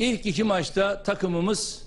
İlk iki maçta takımımız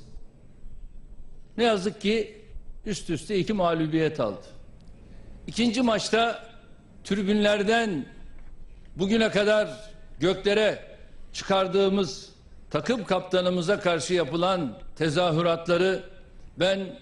ne yazık ki üst üste iki mağlubiyet aldı. İkinci maçta tribünlerden bugüne kadar göklere çıkardığımız takım kaptanımıza karşı yapılan tezahüratları ben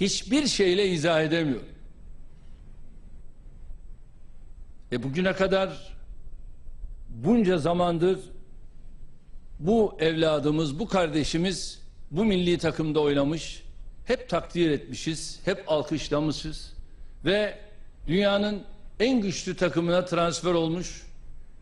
hiçbir şeyle izah edemiyorum. E bugüne kadar bunca zamandır bu evladımız, bu kardeşimiz bu milli takımda oynamış. Hep takdir etmişiz, hep alkışlamışız ve dünyanın en güçlü takımına transfer olmuş.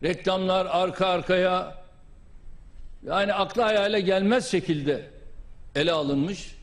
Reklamlar arka arkaya yani akla hayale gelmez şekilde ele alınmış.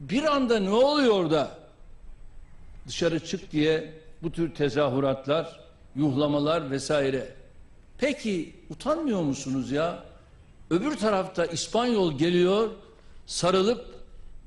Bir anda ne oluyor da dışarı çık diye bu tür tezahüratlar, yuhlamalar vesaire. Peki utanmıyor musunuz ya? Öbür tarafta İspanyol geliyor, sarılıp,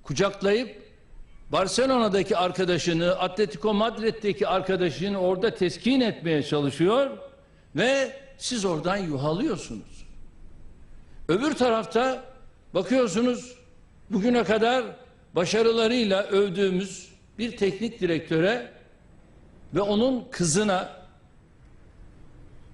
kucaklayıp Barcelona'daki arkadaşını, Atletico Madrid'deki arkadaşını orada teskin etmeye çalışıyor ve siz oradan yuhalıyorsunuz. Öbür tarafta bakıyorsunuz bugüne kadar başarılarıyla övdüğümüz bir teknik direktöre ve onun kızına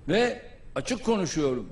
ve açık konuşuyorum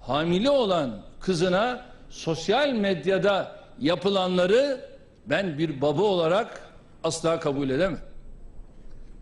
hamile olan kızına sosyal medyada yapılanları ben bir baba olarak asla kabul edemem.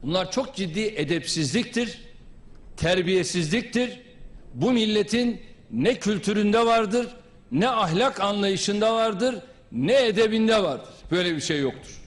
Bunlar çok ciddi edepsizliktir, terbiyesizliktir. Bu milletin ne kültüründe vardır, ne ahlak anlayışında vardır, ne edebinde vardır. Böyle bir şey yoktur.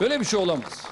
Böyle bir şey olamaz.